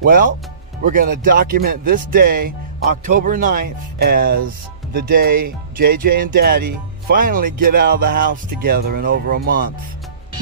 Well, we're going to document this day, October 9th, as the day JJ and Daddy finally get out of the house together in over a month.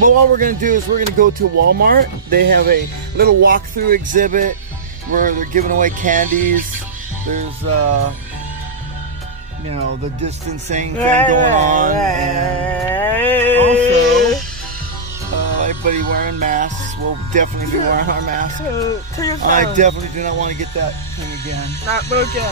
But what we're going to do is we're going to go to Walmart. They have a little walkthrough exhibit where they're giving away candies. There's, uh, you know, the distancing thing going on. And also, uh, everybody wearing masks. We'll definitely be wearing our masks. I definitely do not want to get that thing again. Not broken.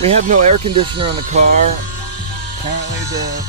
We have no air conditioner in the car. Apparently the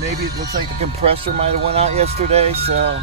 maybe it looks like the compressor might have went out yesterday, so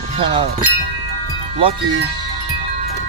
we're kind of lucky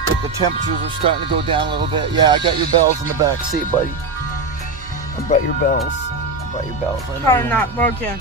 that the temperatures are starting to go down a little bit. Yeah, I got your bells in the back seat, buddy. I brought your bells. I brought your bells. I Car not broken.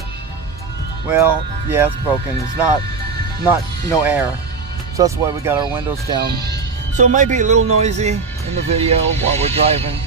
well, yeah, it's broken. It's not, not no air. So that's why we got our windows down. So it might be a little noisy in the video while we're driving.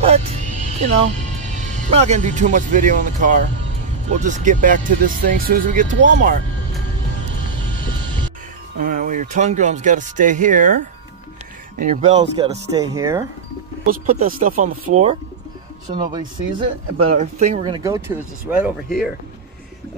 But, you know, we're not gonna do too much video in the car. We'll just get back to this thing as soon as we get to Walmart. All right, well, your tongue drum's gotta stay here. And your bell's gotta stay here. Let's put that stuff on the floor so nobody sees it. But our thing we're gonna go to is just right over here.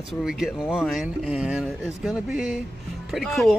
That's where we get in line, and it is gonna be pretty cool.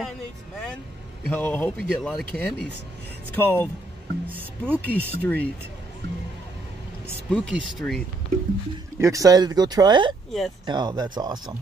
man. Oh, I hope you get a lot of candies. It's called Spooky Street. Spooky Street. You excited to go try it? Yes. Oh, that's awesome.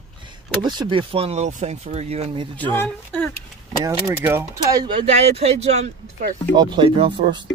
Well, this should be a fun little thing for you and me to do. John, uh, Yeah, there we go. try, Daddy play drum first. I'll play drum first.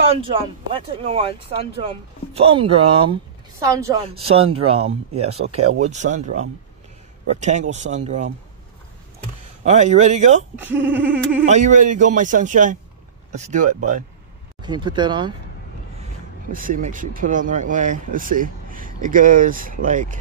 Sun, drum. Let's take no one. Sun drum. Foam drum. Sun drum. Sun drum. Yes, okay, a wood sun drum. Rectangle sun drum. All right, you ready to go? Are you ready to go, my sunshine? Let's do it, bud. Can you put that on? Let's see, make sure you put it on the right way. Let's see. It goes like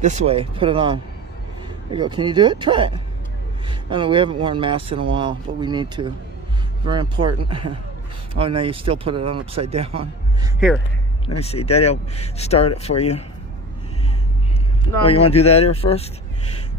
this way. Put it on. There you go. Can you do it? Try it. I know we haven't worn masks in a while, but we need to. Very important. oh, no, you still put it on upside down. Here, let me see. Daddy, I'll start it for you. Oh, you want to do that ear first?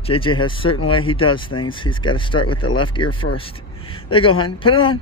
JJ has a certain way he does things. He's got to start with the left ear first. There you go, hon. Put it on.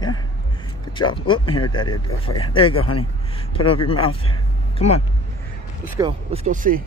Yeah. Good job. Whoop, here, Daddy will do it for you. There you go, honey. Put it over your mouth. Come on. Let's go. Let's go see.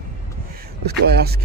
Let's go ask.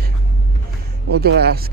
We'll go ask.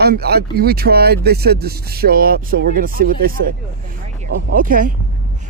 I'm, I, we tried. They said just show up, so we're going to see what they say. Oh, okay.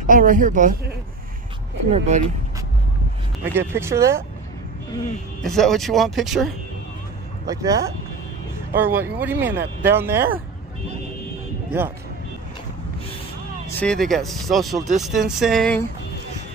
Oh, right here, bud. Come here, buddy. Can I get a picture of that? Is that what you want, picture? Like that? Or what? What do you mean that down there? Yuck. See, they got social distancing.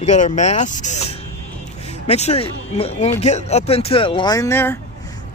We got our masks. Make sure you, when we get up into that line there,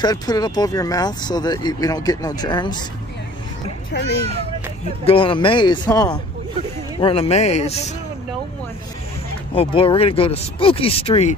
try to put it up over your mouth so that you, we don't get no germs. Turning. Go in a maze, huh? We're in a maze. Oh boy, we're gonna go to Spooky Street.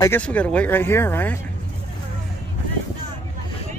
I guess we gotta wait right here, right?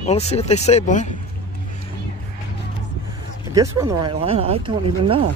Well, let's see what they say, bud. I guess we're on the right line. I don't even know.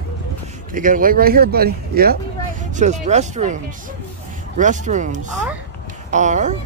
You gotta wait right here, buddy. Yep. It says restrooms. Restrooms. R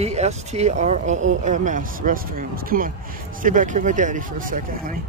E S T R O O M S. Restrooms. Come on. Stay back here with my daddy for a second, honey.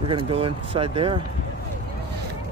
We're gonna go inside there.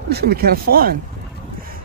This is gonna be kind of fun.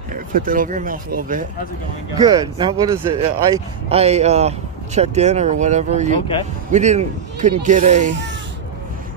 Here, put that over your mouth a little bit. How's it going, guys? Good. Now, what is it? I I uh, checked in or whatever. You, Okay. We didn't couldn't get a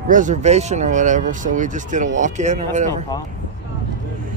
reservation or whatever, so we just did a walk-in or That's whatever. problem.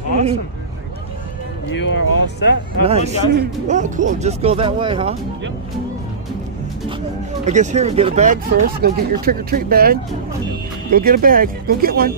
Awesome. You are all set. Have Nice. fun, guys. Oh, cool. Just go that way, huh? Yep. I guess here we get a bag first. Go get your trick or treat bag. Go get a bag. Go get one.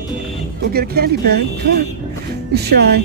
Go get a candy bag. Come on. You shy.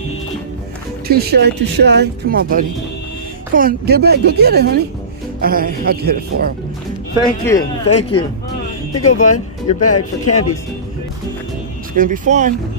Too shy, too shy. Come on, buddy. Come on, get a bag. Go get it, honey. All right, I'll get it for him. Thank you. Thank you. Here you go, bud. Your bag for candies. It's gonna be fun.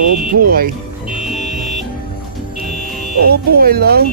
Oh boy. Oh boy, love.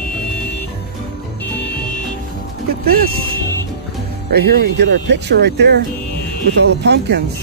Look at this. Right here, we can get our picture right there. with all the pumpkins.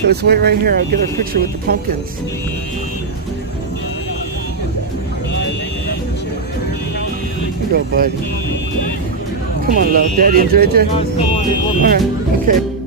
So let's wait right here. I'll get our picture with the pumpkins. Here you go, buddy. Come on, love. Daddy and JJ. All right. Okay.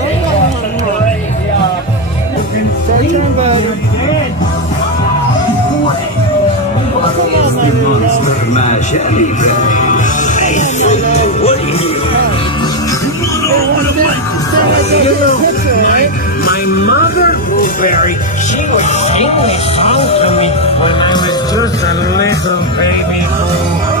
My, my mother, Blueberry, she would sing this song to me when I was just a little baby boy.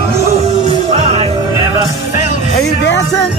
Are you dancing?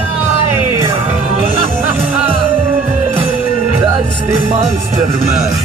That's the monster mash.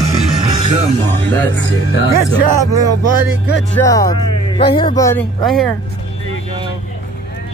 Come on, that's it. That's Good job, little buddy. Good job. Right here, buddy. Right here. There you go.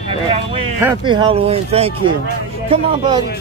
Happy Halloween. Happy Halloween. Thank you. Come on, buddy.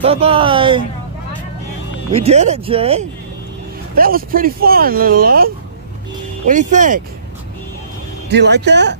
Bye-bye. We did it, Jay. That was pretty fun, little love. What do you think? Do you like that?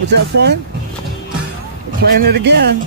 Was that fun? Playing it again.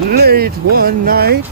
Late one night,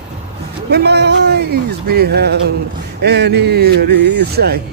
when my eyes beheld an eerie sight.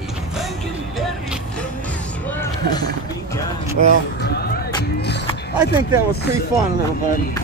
well, I think that was pretty fun, little buddy.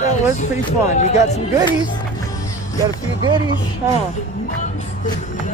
That was pretty fun. You got some goodies. You got a few goodies, huh?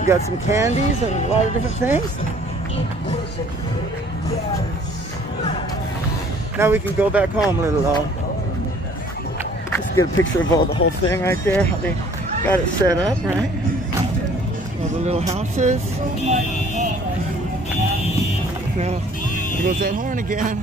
You got some candies and a lot of different things. Now we can go back home, little love. Just get a picture of all the whole thing right there. How they got it set up, right? All the little houses. Now, goes that horn again.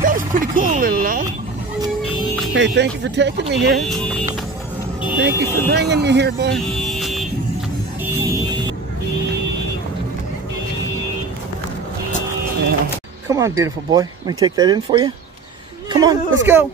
That was pretty cool, little love. Hey, thank you for taking me here. Thank you for bringing me here, boy. Come on, beautiful boy. Let me take that in for you. Come on, let's go.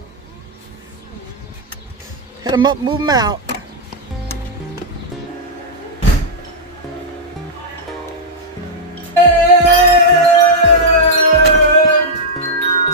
Head him up, move him out.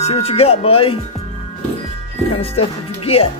See what you got, buddy. What kind of stuff did you get?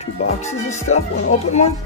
Two boxes of stuff. Want to open one?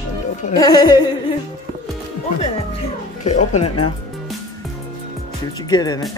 Should I open it? Open it. Okay, open it now. See what you get in it.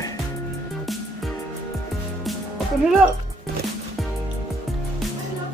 Open it up.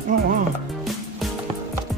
Oh, wow.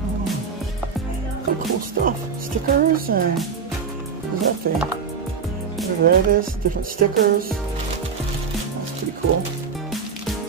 Oh, some cool stuff. Stickers and what is that thing? Whatever that is. Different stickers. That's pretty cool.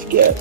You get?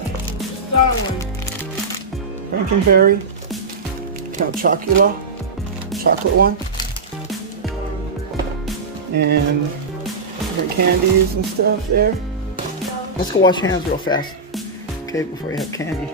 Frankenberry. Count Chocula. Chocolate one. And different candies and stuff there. Let's go wash hands real fast. Okay, before you have candy.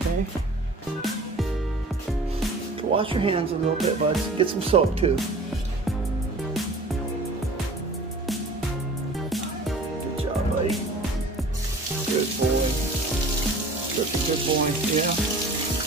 Okay. So wash your hands a little bit, buds. Get some soap too. Good job, buddy. Good boy. Such a good boy. Yeah.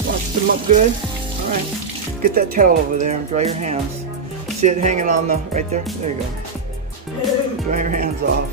Wash them up good. All right. Get that towel over there and dry your hands. See it hanging on the right there? There you go. Dry your hands off.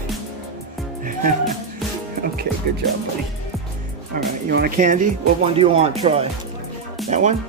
okay, good job, buddy. All right, you want a candy? What one do you want? Try. That one?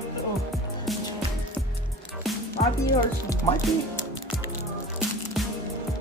Might be yours. Might be.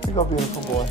You go, beautiful boy.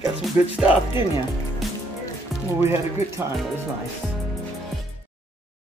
Got some good stuff, didn't you? Well, we had a good time. It was nice.